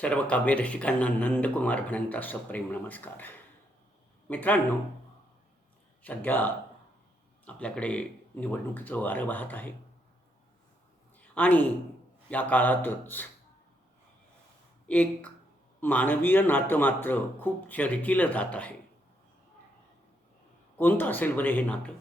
सर्व काव्यरसिकांना नंदकुमार भणंता सप्रेम नमस्कार. मित्रांनो सध्या आपल्याकडे निवडणुकीचं वारं वाहत आहे. आणि या काळातच एक मानवीय नातं मात्र खूप चर्चिलं जात आहे. कोणतं असेल बरे हे नातं?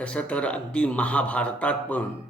तसं तर अगदी महाभारतात पण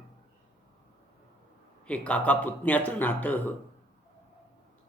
हे काका पुतण्याचं नातं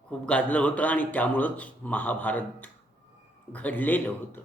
खूप गाजलं होतं आणि त्यामुळंच महाभारत घडलेलं होतं.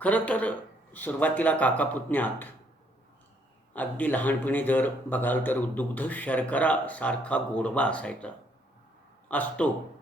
खरं तर सुरुवातीला काका पुतण्यात अगदी लहानपणी जर बघाल तर दुग्ध शर्करासारखा गोडवा असायचा असतो.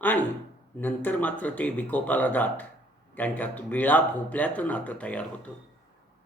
आणि नंतर मात्र ते विकोपाला जात त्यांच्यात विळा भोपल्याचं नातं तयार होतं.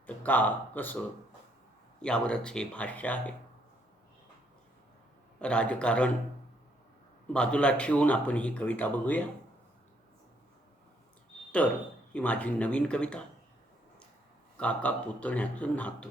तर का कसं? यावरच हे भाष्य आहे. राजकारण बाजूला ठेवून आपण ही कविता बघूया. तर ही माझी नवीन कविता. काका पुतण्याचं नातं.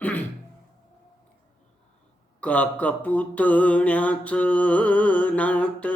काका पुतण्याचं नात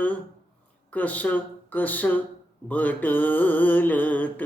कसं कसं बदलत?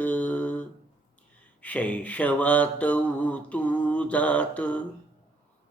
शैशवात तू जात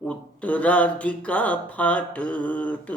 उत्तराधिका फाटत.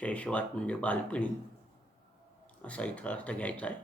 शैशवात म्हणजे बालपणी. असा इथं अर्थ घ्यायचा आहे.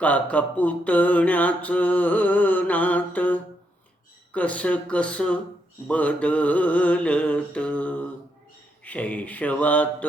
काका पुतण्याचं नात कसं कसं बदलत. शैशवात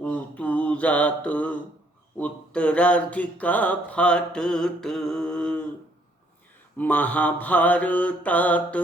उतू जात उत्तरार्धिका फाटत. महाभारतात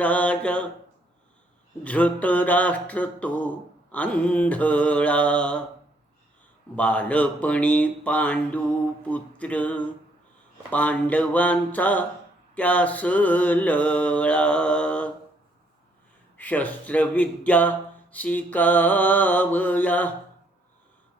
राजा धृतराष्ट्र तो आंधळा. बालपणी पांडुपुत्र पांडवांचा त्यास लळा. शस्त्रविद्या शिकावया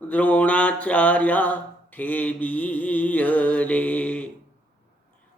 द्रोणाचार्या ठेबियले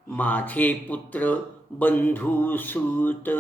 माझे पुत्र बंधुसूत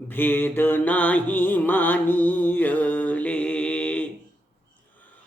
भेद नाही मानियले.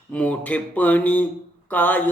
मोठेपणी काय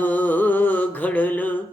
घडलं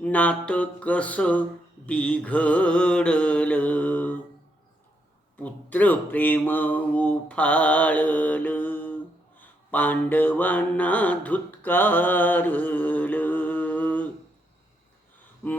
नात कसं बिघडलं. पुत्र प्रेम उफाळलं पांडवांना धुत्कारलं.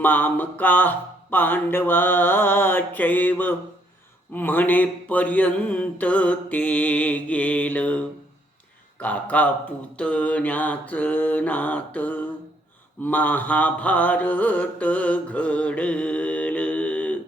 मामका पांडवाचैव म्हणेपर्यंत ते गेलं. काका पुतण्याचं नात महाभारत घडलं.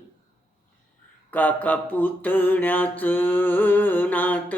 काका पुतण्याचं नात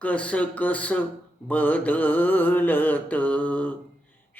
कसं कसं बदलत.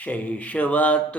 शैशवात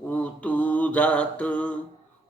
उतू जात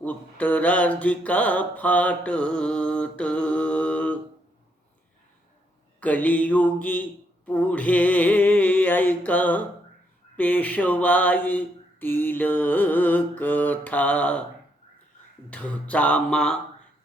उत्तरार्धिका फाटत. कलियुगी पुढे ऐका पेशवाई तील कथा धचामा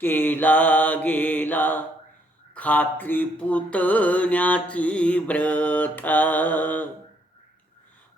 केला गेला खात्री पुतण्याची व्रथा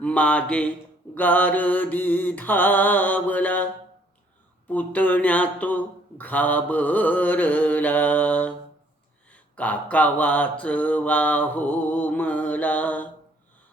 मागे गारदी धावला पुतण्या तो घाबरला. काका वाचवा हो मला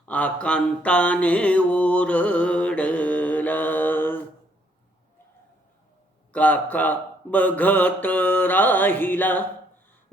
आकांताने ओरडला. काका बघत राहिला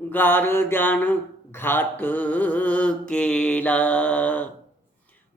गारद्यान घात केला.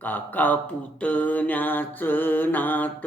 काका पुतण्याचं नात.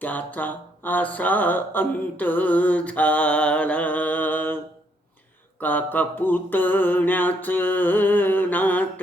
त्याचा असा अंत झाला. काका पुतण्याचं नात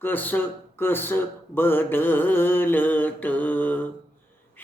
कसं कसं बदलत.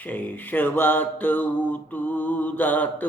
शैशवात उतू जात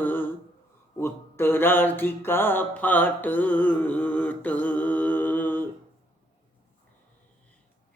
उत्तरार्धिका फाटत.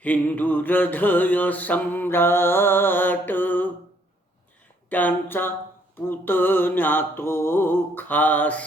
हिंदू सम्राट त्यांचा पुतण्या तो खास.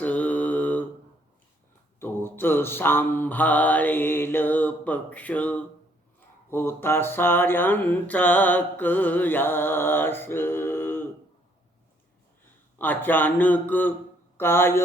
तोच सांभाळेल पक्ष होता साऱ्यांचा कयास. अचानक काय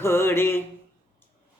घडे?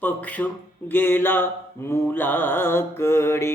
पक्ष गेला मुलाकडे.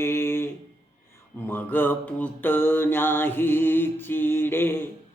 मग पुतण्याही चिडे.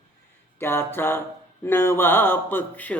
त्याचा नवा पक्ष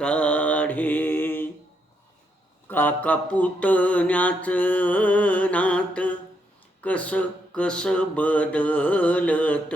काढे. काका पुतण्याचं नात. कस कस बदलत?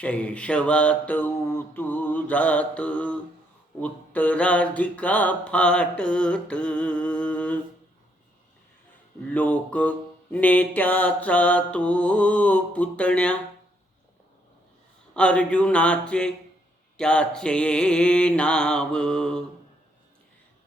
शैशवात तू जात. उत्तराधिका फाटत. लोक नेत्याचा तो पुतण्या. अर्जुनाचे त्याचे नाव.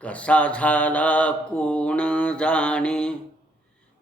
कसा झाला कोण जाणे.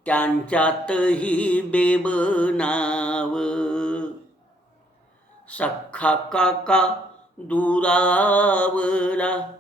त्यांच्यातही बेबनाव. सख्खा काका दुरावला.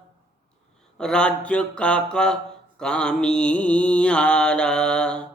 राज्य काका कामी आला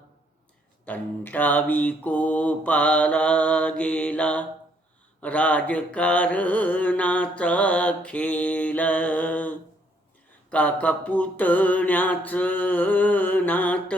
तंटावी कोपाला गेला. राजकारणाचा खेळ. काका पुतण्याचं नात.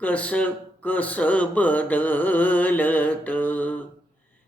कस कस बदलत.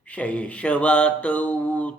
शैशवात तू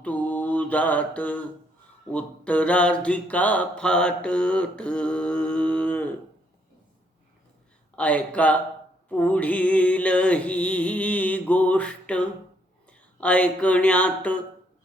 जात उत्तराधिका फाटत. ऐका पुढील ही गोष्ट ऐकण्यात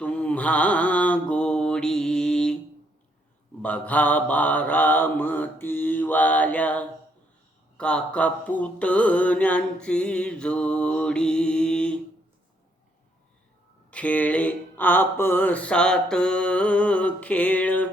तुम्हा गोडी. बघा बारामतीवाल्या काका पुतण्यांची जोडी. खेळे आपसात खेळ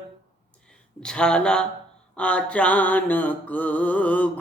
झाला अचानक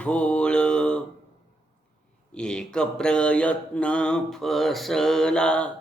घोळ. एक प्रयत्न फसला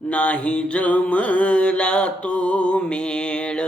नाही जमला तो मेळ.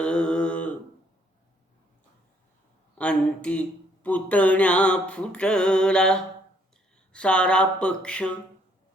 अंती पुतण्या फुटला सारा पक्ष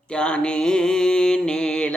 त्याने नेला.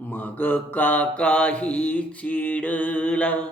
मग काकाही चिडला?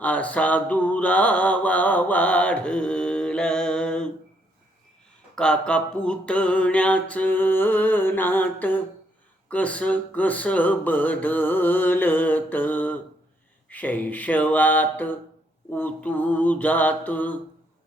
असा दुरावा वाढला. काका पुतण्याचं नात कस कस बदलत? शैशवात उतू जात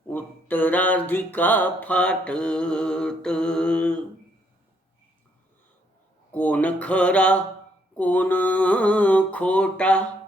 उत्तराधिका फाटत. कोण खरा कोण खोटा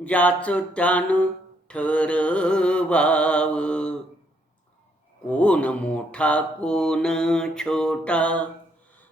ज्याच त्यानं ठरवाव? कोण मोठा कोण छोटा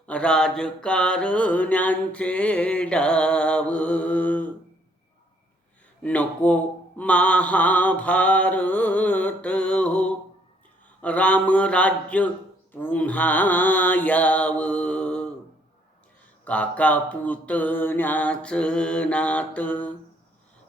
राजकारण्यांचे डाव? नको महाभारत हो रामराज्य पुन्हा यावं. काका पुतण्याचं नात.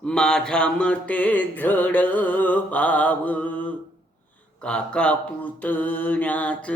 माझ्या मते धड पाव. काका पुतण्याचं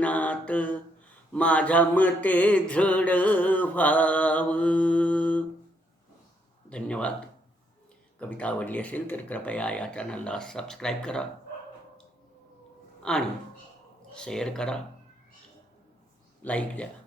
नात. माझ्या मते झड व्हाव धन्यवाद. कविता आवडली असेल तर कृपया या चॅनलला सबस्क्राईब करा आणि शेअर करा. लाईक द्या.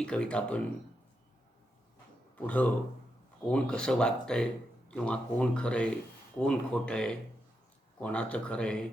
ही कविता आपण पुढं कोण कसं वागतं आहे किंवा कोण खरं आहे कोण खोटं आहे कोणाचं खरं आहे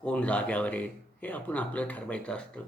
कोण जाग्यावर आहे हे आपण आपलं ठरवायचं असतं.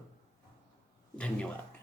धन्यवाद.